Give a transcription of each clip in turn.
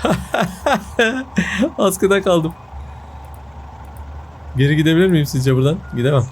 Askıda kaldım. Geri gidebilir miyim sizce buradan? Gidemem.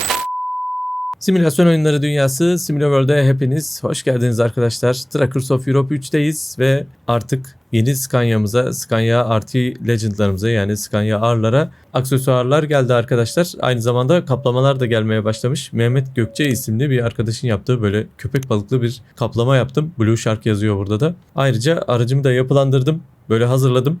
Simülasyon oyunları dünyası SimilaWorld'e hepiniz hoş geldiniz arkadaşlar. Trackers of Europe 3'teyiz ve artık yeni Scania'mıza, Scania RT Legend'larımıza yani Scania R'lara aksesuarlar geldi arkadaşlar. Aynı zamanda kaplamalar da gelmeye başlamış. Mehmet Gökçe isimli bir arkadaşın yaptığı böyle köpek balıklı bir kaplama yaptım. Blue Shark yazıyor burada da. Ayrıca aracımı da yapılandırdım. Böyle hazırladım.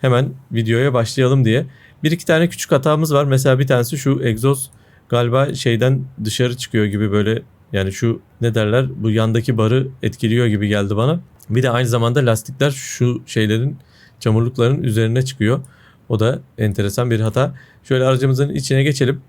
Hemen videoya başlayalım diye. Bir iki tane küçük hatamız var. Mesela bir tanesi şu egzoz galiba şeyden dışarı çıkıyor gibi böyle yani şu ne derler bu yandaki barı etkiliyor gibi geldi bana. Bir de aynı zamanda lastikler şu şeylerin çamurlukların üzerine çıkıyor. O da enteresan bir hata. Şöyle aracımızın içine geçelim.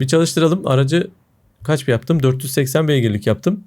Bir çalıştıralım. Aracı kaç yaptım? 480 beygirlik yaptım.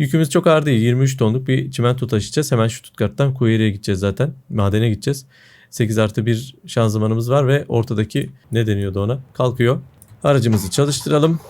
Yükümüz çok ağır değil. 23 tonluk bir çimento taşıyacağız. Hemen Stuttgart'tan Kuyeri'ye gideceğiz zaten. Madene gideceğiz. 8 artı 1 şanzımanımız var ve ortadaki ne deniyordu ona? Kalkıyor. Aracımızı çalıştıralım.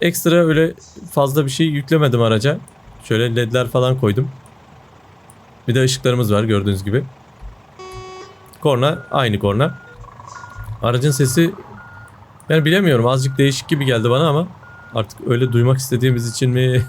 Ekstra öyle fazla bir şey yüklemedim araca. Şöyle ledler falan koydum. Bir de ışıklarımız var gördüğünüz gibi. Korna aynı korna. Aracın sesi ben bilemiyorum azıcık değişik gibi geldi bana ama artık öyle duymak istediğimiz için mi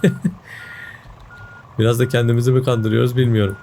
biraz da kendimizi mi kandırıyoruz bilmiyorum.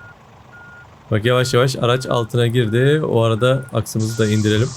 Bak yavaş yavaş araç altına girdi. O arada aksımızı da indirelim.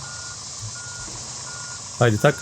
Haydi tak.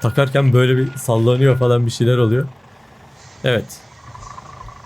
Takarken böyle bir sallanıyor falan bir şeyler oluyor. Evet.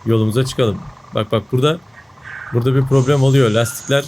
Yolumuza çıkalım. Bak bak burada burada bir problem oluyor. Lastikler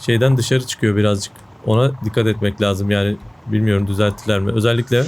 şeyden dışarı çıkıyor birazcık. Ona dikkat etmek lazım yani. Bilmiyorum düzelttiler mi. Özellikle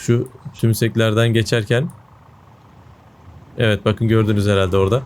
şu tümseklerden geçerken Evet bakın gördünüz herhalde orada.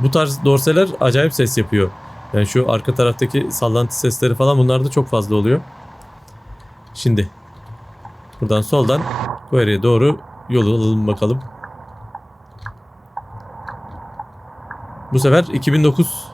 Bu tarz dorseler acayip ses yapıyor. Yani şu arka taraftaki sallantı sesleri falan bunlar da çok fazla oluyor. Şimdi buradan soldan Koyer'e doğru yolu alalım bakalım. Bu sefer 2009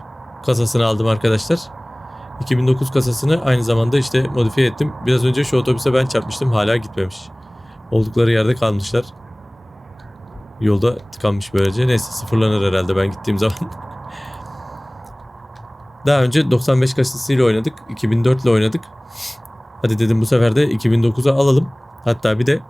kasasını aldım arkadaşlar. 2009 kasasını aynı zamanda işte modifiye ettim. Biraz önce şu otobüse ben çarpmıştım. Hala gitmemiş. Oldukları yerde kalmışlar. Yolda tıkanmış böylece. Neyse sıfırlanır herhalde ben gittiğim zaman. Daha önce 95 kasasıyla oynadık. 2004 ile oynadık. Hadi dedim bu sefer de 2009'a alalım. Hatta bir de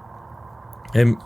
hem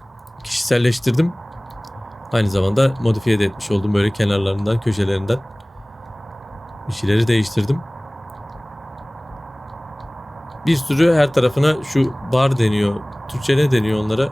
kişiselleştirdim. Aynı zamanda modifiye de etmiş oldum böyle kenarlarından, köşelerinden. Bir şeyleri değiştirdim. Bir sürü her tarafına şu bar deniyor. Türkçe ne deniyor onlara?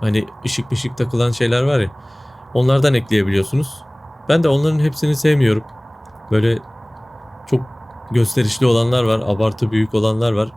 Hani ışık ışık takılan şeyler var ya. Onlardan ekleyebiliyorsunuz. Ben de onların hepsini sevmiyorum. Böyle çok gösterişli olanlar var. Abartı büyük olanlar var.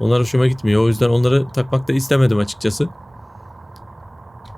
Onlar hoşuma gitmiyor. O yüzden onları takmak da istemedim açıkçası.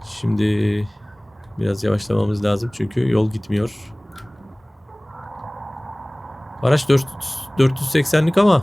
Şimdi biraz yavaşlamamız lazım çünkü yol gitmiyor. Araç 4, 480'lik ama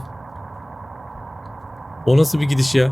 o nasıl bir gidiş ya?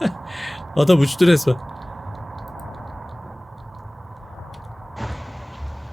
Adam uçtu resmen.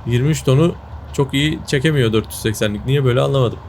23 tonu çok iyi çekemiyor 480'lik. Niye böyle anlamadım.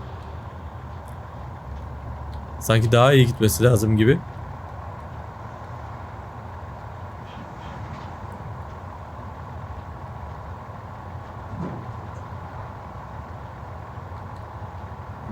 Sanki daha iyi gitmesi lazım gibi.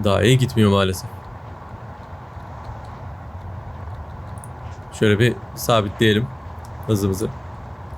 Daha iyi gitmiyor maalesef. Şöyle bir sabitleyelim hızımızı.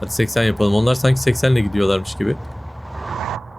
Hadi 80 yapalım. Onlar sanki 80 ile gidiyorlarmış gibi.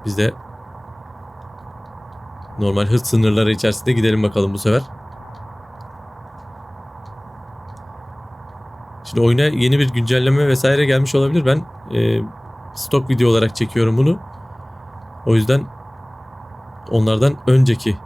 Biz de normal hız sınırları içerisinde gidelim bakalım bu sefer. Şimdi oyuna yeni bir güncelleme vesaire gelmiş olabilir. Ben e, stok video olarak çekiyorum bunu. O yüzden onlardan önceki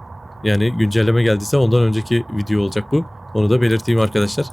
yani güncelleme geldiyse ondan önceki video olacak bu. Onu da belirteyim arkadaşlar.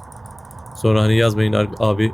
Sonra hani yazmayın abi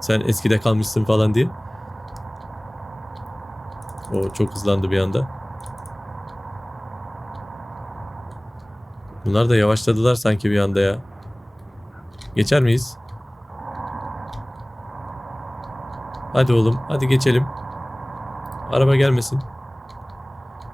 sen eskide kalmışsın falan diye. O çok hızlandı bir anda. Bunlar da yavaşladılar sanki bir anda ya. Geçer miyiz? Hadi oğlum, hadi geçelim. Araba gelmesin.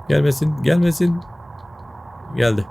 Gelmesin, gelmesin. Geldi.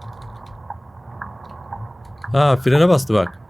Ha, frene bastı bak.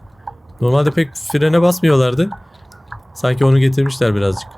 Normalde pek frene basmıyorlardı. Sanki onu getirmişler birazcık.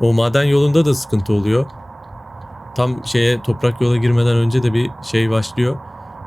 O maden yolunda da sıkıntı oluyor. Tam şeye toprak yola girmeden önce de bir şey başlıyor.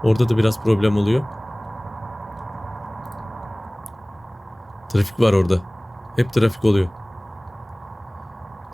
Orada da biraz problem oluyor. Trafik var orada. Hep trafik oluyor.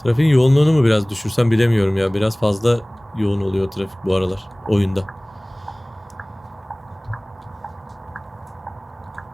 Trafiğin yoğunluğunu mu biraz düşürsem bilemiyorum ya. Biraz fazla yoğun oluyor trafik bu aralar oyunda.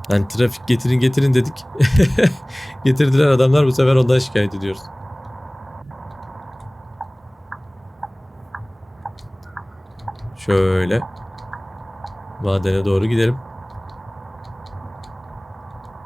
Yani trafik getirin getirin dedik. Getirdiler adamlar bu sefer ondan şikayet ediyoruz. Şöyle. Madene doğru gidelim.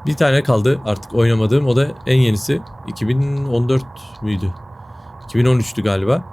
Bir tane kaldı artık oynamadığım. O da en yenisi. 2014 müydü? 2013'tü galiba.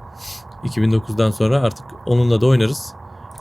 2009'dan sonra artık onunla da oynarız.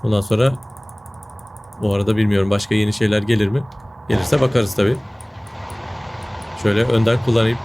Ondan sonra o arada bilmiyorum başka yeni şeyler gelir mi? Gelirse bakarız tabi. Şöyle önden kullanayım.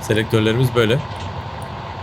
Selektörlerimiz böyle.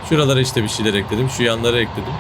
Şuralara işte bir şeyler ekledim. Şu yanlara ekledim.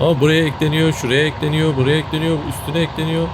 Ama buraya ekleniyor, şuraya ekleniyor, buraya ekleniyor, üstüne ekleniyor.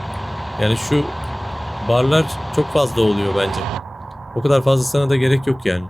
Yani şu barlar çok fazla oluyor bence. O kadar fazlasına da gerek yok yani.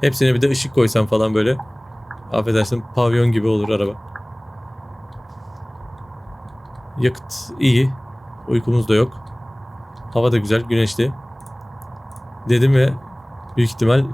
Hepsine bir de ışık koysam falan böyle. Affedersin pavyon gibi olur araba. Yakıt iyi. Uykumuz da yok. Hava da güzel, güneşli. Dedim ve büyük ihtimal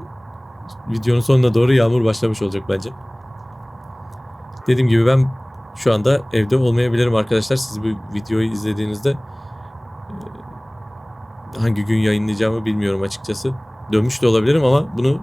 videonun sonuna doğru yağmur başlamış olacak bence. Dediğim gibi ben şu anda evde olmayabilirim arkadaşlar. Siz bu videoyu izlediğinizde e, hangi gün yayınlayacağımı bilmiyorum açıkçası. Dönmüş de olabilirim ama bunu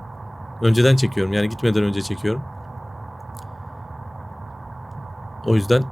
önceden çekiyorum. Yani gitmeden önce çekiyorum. O yüzden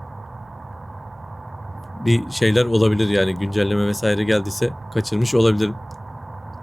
bir şeyler olabilir yani güncelleme vesaire geldiyse kaçırmış olabilirim.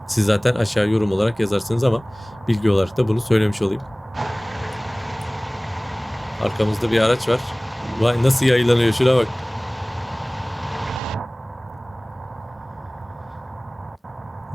Siz zaten aşağı yorum olarak yazarsınız ama bilgi olarak da bunu söylemiş olayım. Arkamızda bir araç var. Vay nasıl yayılanıyor şuna bak.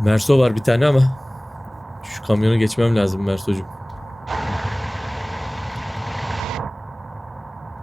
Merso var bir tane ama şu kamyonu geçmem lazım Merso'cum.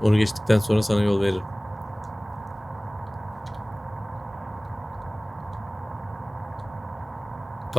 Onu geçtikten sonra sana yol veririm.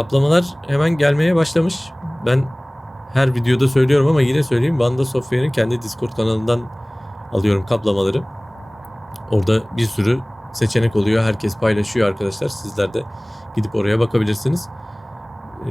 Kaplamalar hemen gelmeye başlamış. Ben her videoda söylüyorum ama yine söyleyeyim. Vanda Software'in kendi Discord kanalından alıyorum kaplamaları. Orada bir sürü seçenek oluyor. Herkes paylaşıyor arkadaşlar. Sizler de gidip oraya bakabilirsiniz. Ee,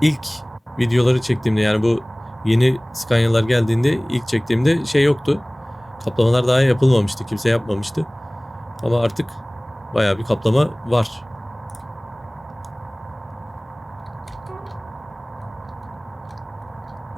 ilk videoları çektiğimde yani bu yeni Scania'lar geldiğinde ilk çektiğimde şey yoktu. Kaplamalar daha yapılmamıştı. Kimse yapmamıştı. Ama artık bayağı bir kaplama var.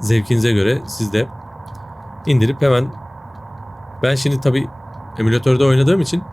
Zevkinize göre siz de indirip hemen ben şimdi tabi emülatörde oynadığım için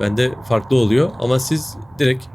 bende farklı oluyor ama siz direkt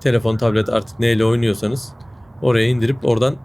telefon, tablet artık neyle oynuyorsanız oraya indirip oradan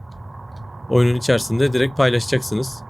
oyunun içerisinde direkt paylaşacaksınız.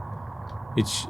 Hiç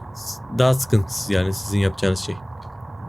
daha sıkıntısız yani sizin yapacağınız şey.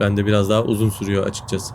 Bende biraz daha uzun sürüyor açıkçası.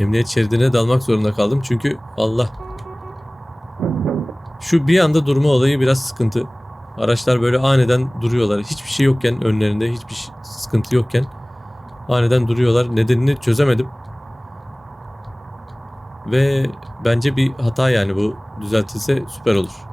Emniyet şeridine dalmak zorunda kaldım çünkü Allah şu bir anda durma olayı biraz sıkıntı. Araçlar böyle aniden duruyorlar. Hiçbir şey yokken önlerinde hiçbir sıkıntı yokken aniden duruyorlar. Nedenini çözemedim. Ve bence bir hata yani bu düzeltilse süper olur.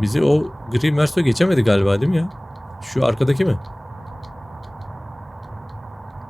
Bizi o gri Merso geçemedi galiba değil mi ya? Şu arkadaki mi?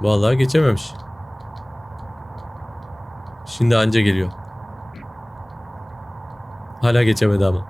Vallahi geçememiş. Şimdi anca geliyor. Hala geçemedi ama.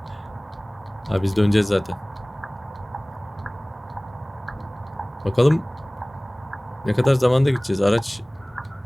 Ha biz döneceğiz zaten. Bakalım ne kadar zamanda gideceğiz. Araç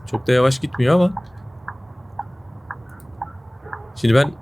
çok da yavaş gitmiyor ama. Şimdi ben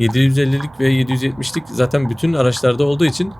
750'lik ve 770'lik zaten bütün araçlarda olduğu için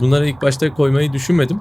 bunları ilk başta koymayı düşünmedim.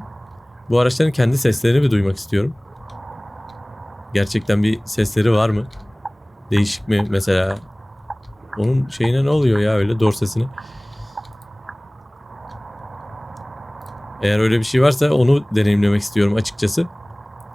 Bu araçların kendi seslerini bir duymak istiyorum. Gerçekten bir sesleri var mı? Değişik mi mesela? Onun şeyine ne oluyor ya öyle dorsesine? Eğer öyle bir şey varsa onu deneyimlemek istiyorum açıkçası.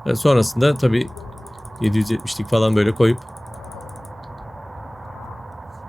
E, Sonrasında tabii 770'lik falan böyle koyup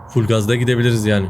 full gazda gidebiliriz yani.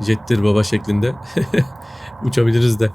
Jettir baba şeklinde uçabiliriz de.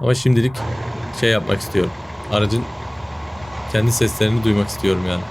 Ama şimdilik şey yapmak istiyorum. Aracın Kendi seslerini duymak istiyorum yani.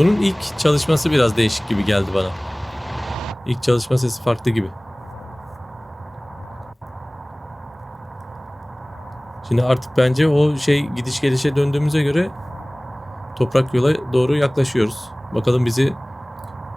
Bunun ilk çalışması biraz değişik gibi geldi bana. İlk çalışma sesi farklı gibi. Şimdi artık bence o şey gidiş gelişe döndüğümüze göre toprak yola doğru yaklaşıyoruz. Bakalım bizi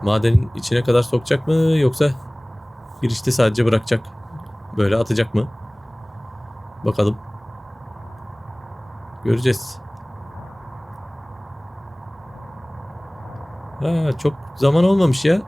madenin içine kadar sokacak mı yoksa girişte sadece bırakacak. Böyle atacak mı? Bakalım. Göreceğiz. Ha, çok zaman olmamış ya.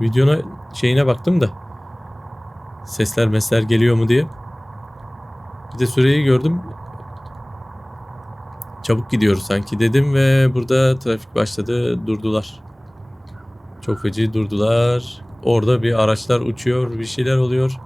Videona şeyine baktım da. Sesler mesler geliyor mu diye. Bir de süreyi gördüm. Çabuk gidiyoruz sanki dedim ve burada trafik başladı. Durdular. Çok feci durdular. Orada bir araçlar uçuyor, bir şeyler oluyor.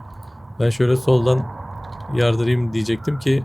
Ben şöyle soldan yardırayım diyecektim ki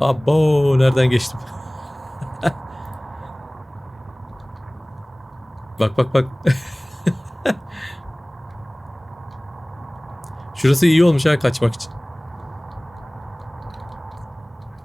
Abo nereden geçtim? bak bak bak. Şurası iyi olmuş ha kaçmak için.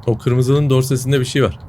O kırmızının dorsesinde bir şey var.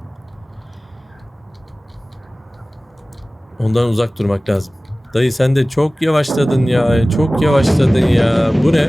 Ondan uzak durmak lazım. Dayı sen de çok yavaşladın ya. Çok yavaşladın ya. Bu ne?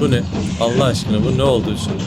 Bu ne? Allah aşkına bu ne oldu şimdi?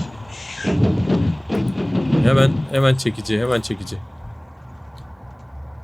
Hemen hemen çekici, hemen çekici.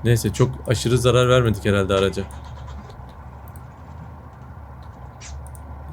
Neyse çok aşırı zarar vermedik herhalde araca.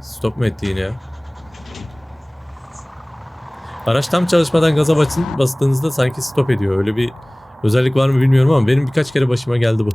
Stop mu etti yine ya? Araç tam çalışmadan gaza bastığınızda sanki stop ediyor. Öyle bir özellik var mı bilmiyorum ama benim birkaç kere başıma geldi bu.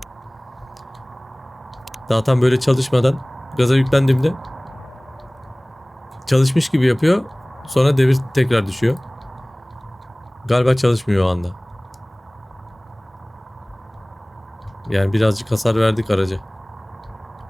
Daha tam böyle çalışmadan gaza yüklendiğimde çalışmış gibi yapıyor. Sonra devir tekrar düşüyor. Galiba çalışmıyor o anda. Yani birazcık hasar verdik araca.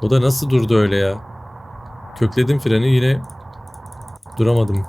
O da nasıl durdu öyle ya? Kökledim freni yine duramadım.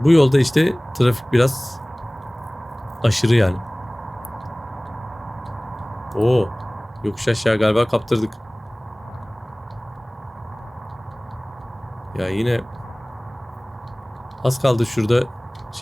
Bu yolda işte trafik biraz aşırı yani. Oo, yokuş aşağı galiba kaptırdık. Ya yine az kaldı şurada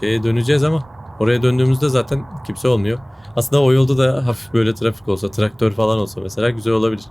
şeye döneceğiz ama oraya döndüğümüzde zaten kimse olmuyor. Aslında o yolda da hafif böyle trafik olsa, traktör falan olsa mesela güzel olabilir.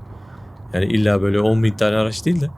Yani illa böyle 10 bin tane araç değil de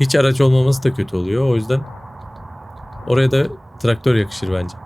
hiç araç olmaması da kötü oluyor. O yüzden oraya da traktör yakışır bence.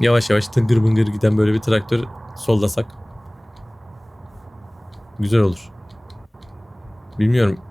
Yavaş yavaş tıngır bıngır giden böyle bir traktör sollasak güzel olur. Bilmiyorum.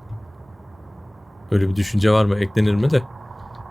Öyle bir düşünce var mı? Eklenir mi de?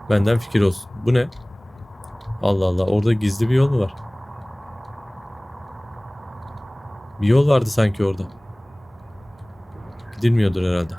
Benden fikir olsun. Bu ne? Allah Allah. Orada gizli bir yol mu var? Bir yol vardı sanki orada. Gidilmiyordur herhalde.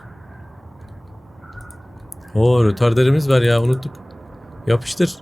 Oo rötarderimiz var ya unuttuk. Yapıştır.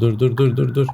Dur dur dur dur dur.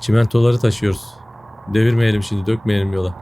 Çimentoları taşıyoruz. Devirmeyelim şimdi, dökmeyelim yola.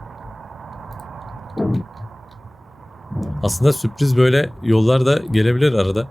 Aslında sürpriz böyle yollar da gelebilir arada.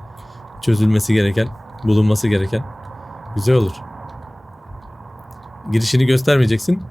Çözülmesi gereken, bulunması gereken. Güzel olur. Girişini göstermeyeceksin.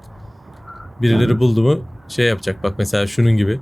Birileri buldu mu şey yapacak. Bak mesela şunun gibi.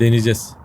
Deneyeceğiz.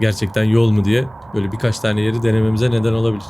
Gerçekten yol mu diye böyle birkaç tane yeri denememize neden olabilir.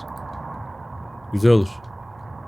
Güzel olur.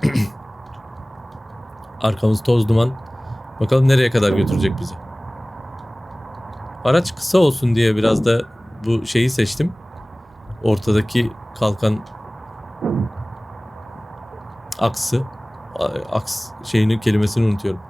Arkamız toz duman. Bakalım nereye kadar götürecek bizi. Araç kısa olsun diye biraz da bu şeyi seçtim. Ortadaki kalkan aksı aks şeyini kelimesini unutuyorum.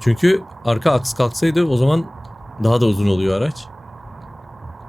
Çünkü arka aks kalksaydı o zaman daha da uzun oluyor araç.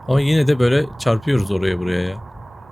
Ama yine de böyle çarpıyoruz oraya buraya ya.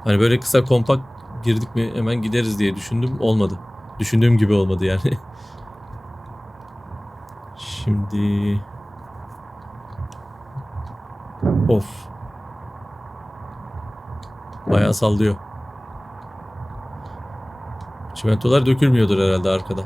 Hani böyle kısa kompakt girdik mi hemen gideriz diye düşündüm olmadı. Düşündüğüm gibi olmadı yani. Şimdi Of. Bayağı sallıyor. Çimentolar dökülmüyordur herhalde arkadan.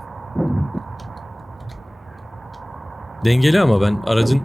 Dengeli ama ben aracın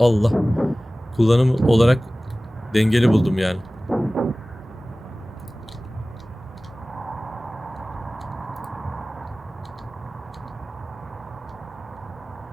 Allah kullanım olarak dengeli buldum yani.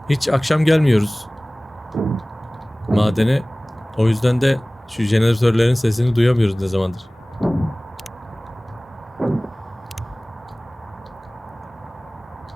Hiç akşam gelmiyoruz. Madene. O yüzden de şu jeneratörlerin sesini duyamıyoruz ne zamandır.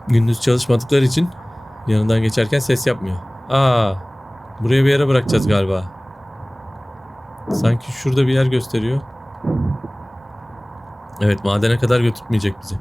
Gündüz çalışmadıkları için yanından geçerken ses yapmıyor. Aa, buraya bir yere bırakacağız galiba. Sanki şurada bir yer gösteriyor. Evet madene kadar götürmeyecek bizi.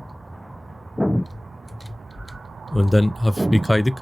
Önden hafif bir kaydık.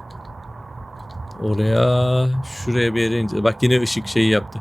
Oraya şuraya bir yere ince. Bak yine ışık şeyi yaptı.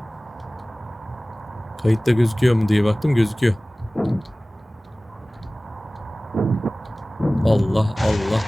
Kayıtta gözüküyor mu diye baktım gözüküyor. Allah Allah.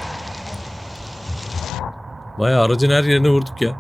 Baya aracın her yerine vurduk ya.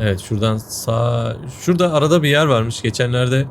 Evet şuradan sağ... Şurada arada bir yer varmış. Geçenlerde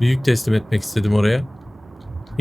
büyük teslim etmek istedim oraya.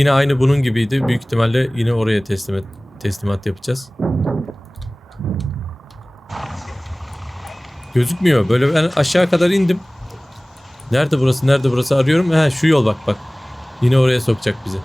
Yine aynı bunun gibiydi. Büyük ihtimalle yine oraya teslim et, teslimat yapacağız. Gözükmüyor. Böyle ben aşağı kadar indim. Nerede burası? Nerede burası? Arıyorum. He şu yol bak bak. Yine oraya sokacak bizi.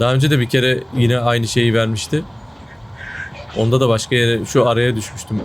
Daha önce de bir kere yine aynı şeyi vermişti. Onda da başka yere şu araya düşmüştüm.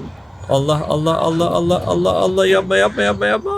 Allah Allah Allah Allah Allah Allah yapma yapma yapma yapma.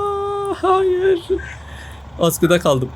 Hayır. Askıda kaldım.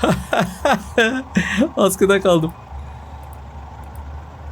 Askıda kaldım.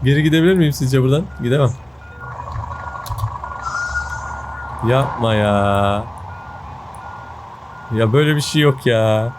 Geri gidebilir miyim sizce buradan? Gidemem. Yapma ya. Ya böyle bir şey yok ya.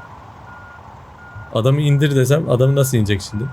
Adamı indir desem adam nasıl inecek şimdi?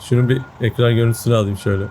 Şunun bir ekran görüntüsünü alayım şöyle.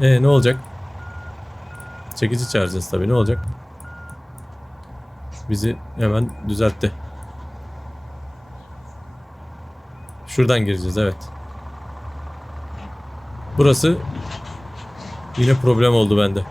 E ne olacak? Çekici çağıracağız tabii ne olacak? Bizi hemen düzeltti. Şuradan gireceğiz evet. Burası yine problem oldu bende.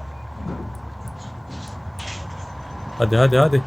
Hadi hadi hadi.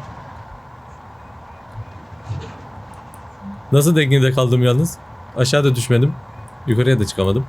Nasıl dengede kaldım yalnız? Aşağıda düşmedim. Yukarıya da çıkamadım.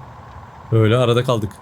Böyle arada kaldık.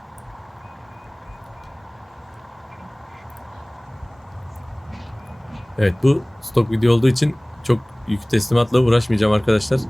Evet bu stok video olduğu için çok yük teslimatla uğraşmayacağım arkadaşlar.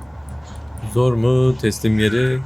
Zor mu teslim yeri?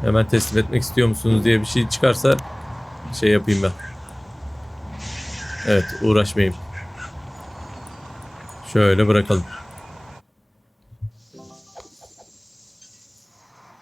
Hemen teslim etmek istiyor musunuz diye bir şey çıkarsa şey yapayım ben. Evet uğraşmayayım. Şöyle bırakalım.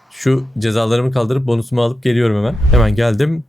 Şu cezalarımı kaldırıp bonusumu alıp geliyorum hemen. Hemen geldim.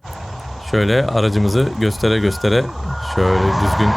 Şöyle aracımızı göstere göstere şöyle düzgün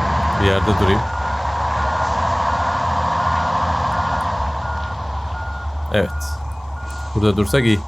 bir yerde durayım. Evet. Burada dursak iyi.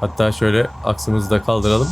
Hatta şöyle aksımızı da kaldıralım.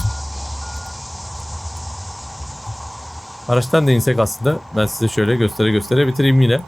Araçtan da insek aslında. Ben size şöyle göstere göstere bitireyim yine.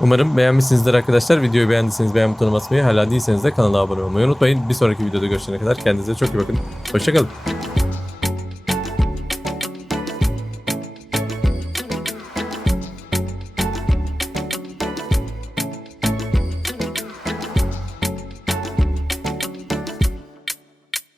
Umarım beğenmişsinizdir arkadaşlar. Videoyu beğendiyseniz beğen butonuna basmayı, hala değilseniz de kanala abone olmayı unutmayın. Bir sonraki videoda görüşene kadar kendinize çok iyi bakın. Hoşçakalın.